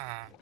Ah.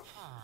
off. Aww.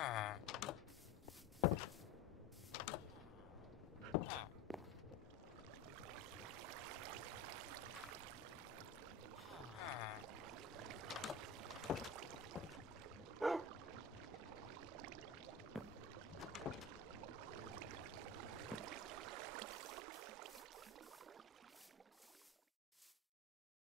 Ah.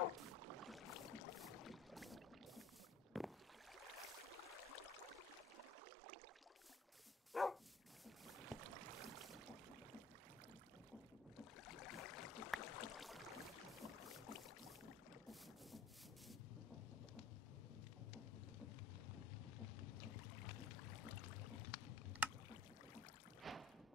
Oh.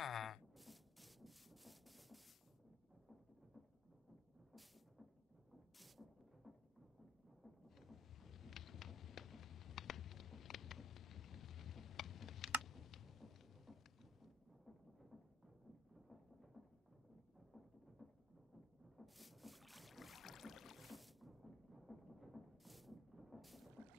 Ah.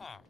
Ah,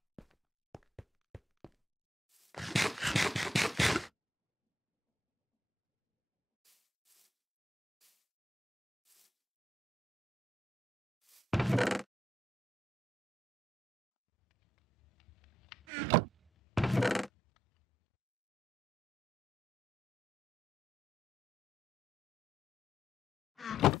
Ah.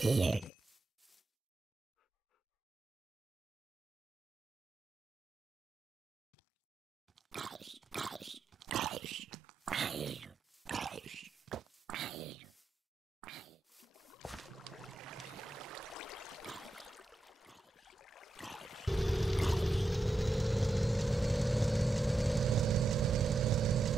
Here.